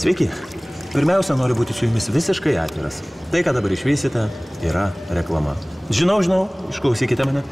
Sveiki. Pirmiausia, noriu būti su jumis visiškai atviras. Tai, ką dabar išvysite, yra reklama. Žinau, žinau, išklausykite mane.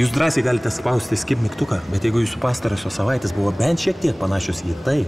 Jūs drąsiai galite spausti skip mygtuką, bet jeigu jūsų pastarosios savaitės buvo bent šiek tiek panašios į tai,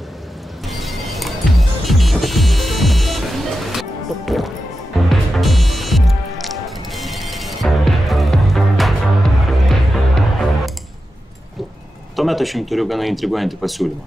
Tuomet aš jums turiu gana intriguojantį pasiūlymą.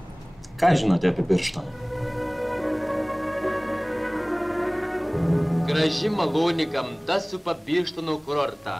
Ką žinote apie Birštoną? Graži maloni gamta supa Birštono kurortą.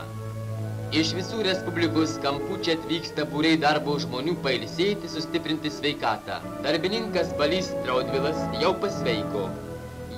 Iš visų Respublikos kampų čia atvyksta būriai darbo žmonių pailsėti, sustiprinti sveikatą. Darbininkas Balys Traudvilas jau pasveiko.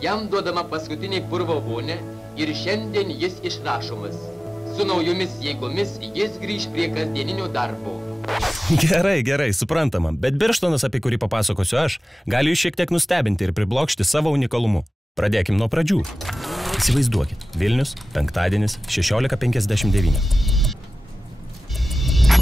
Jam duodama paskutinė purvo vonė ir šiandien jis išrašomas. Su naujomis jėgomis jis grįž prie kasdieninio darbo. Gerai, gerai, suprantama, bet Birštonas, apie kurį papasakosiu aš, gali jūs šiek tiek nustebinti ir priblokšti savo unikalumu. Pradėkim nuo pradžių. Įsivaizduokit, Vilnius, penktadienis, 16.59.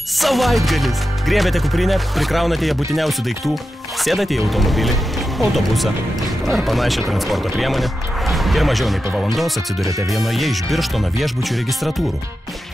Savaitgalis! Griebėte kuprinę, prikraunate ją būtiniausių daiktų, sėdate į automobilį, autobusą ar panašią transporto priemonę ir mažiau nei po valandos atsidurėte vienoje iš Birštono viešbučių registratūrų.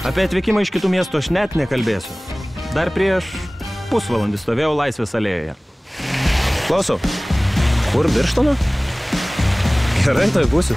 Apie atvykimą iš kitų miestų aš net nekalbėsiu. Dar prieš pusvalandį stovėjau Laisvės alėjoje. Klausau, kur Birštono? Gerai, tai būsiu.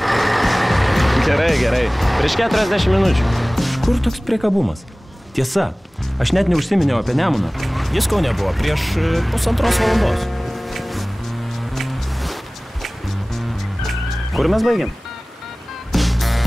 Gerai, gerai. Prieš 40 minučių. Iš kur toks priekabumas? Tiesa, aš net neužsiminiau apie Nemuną. Jis kaune buvo prieš e, pusantros valandos. Kur mes baigiam?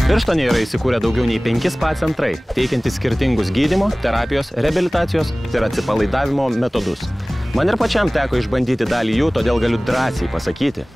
Birštone yra įsikūrę daugiau nei penki spa centrai, teikiantys skirtingus gydimo, terapijos, rehabilitacijos ir atsipalaidavimo metodus. Man ir pačiam teko išbandyti dalį jų, todėl galiu drąsiai pasakyti,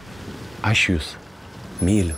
aš jūs myliu.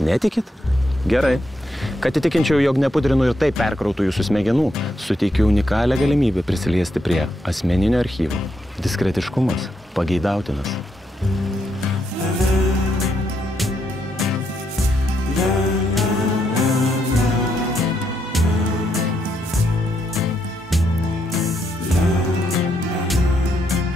Netikit? Gerai. Kad įtikinčiau, jog nepudrinu ir taip perkrautų jūsų smegenų, suteikiu unikalią galimybę prisiliesti prie asmeninio archyvo. Diskretiškumas pageidautinas.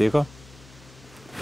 Patiko?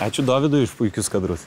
Ačiū Dovydui iš puikius kadrus.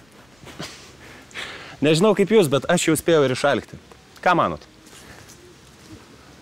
Nežinau kaip jūs, bet aš jau spėjau ir išalkti. Ką manot?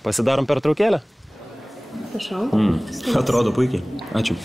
Pasidarom per traukėlę? Prašau. Mm, atrodo puikiai. Ačiū.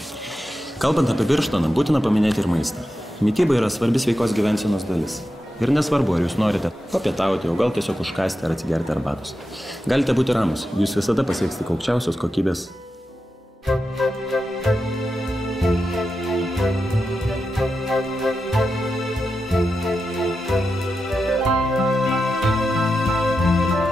Kalbant apie birštoną, būtina paminėti ir maistą. Mytyba yra svarbi sveikos gyvensenos dalis. Ir nesvarbu, ar jūs norite papietauti, o gal tiesiog užkasti ar atsigerti arbatos. Galite būti ramus, jūs visada pasieksite aukščiausios kokybės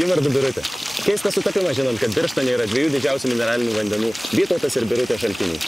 Ji vardu Birutė. Keistas sutapimas žinant, kad Birštone yra dviejų didžiausių mineralinių vandenų - Vytautas ir Birutė šaltiniai.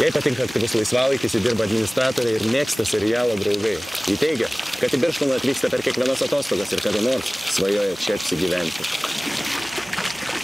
Jai patinka aktyvus laisvalaikis, ji dirba administratorė ir mėgsta serialo draugai. Ji teigia, kad į Birštoną atvyksta per kiekvienas atostogas ir kada nors svajoja čia apsigyventi.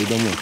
Įdomu.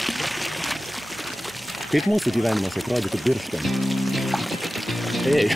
Kaip mūsų gyvenimas atrodytų Birštone? Ei.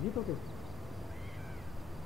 Vytautai.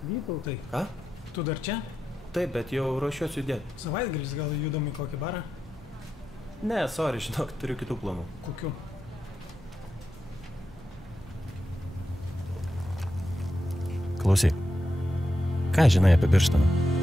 Vytautai. Ką? Tu dar čia? Taip, bet jau ruošiuosi judėti. Savaitgalis gal judam į kokį barą? Ne, sorry, žinok, turiu kitų planų. Kokiu? Klausyk. Ką žinai apie Birštoną?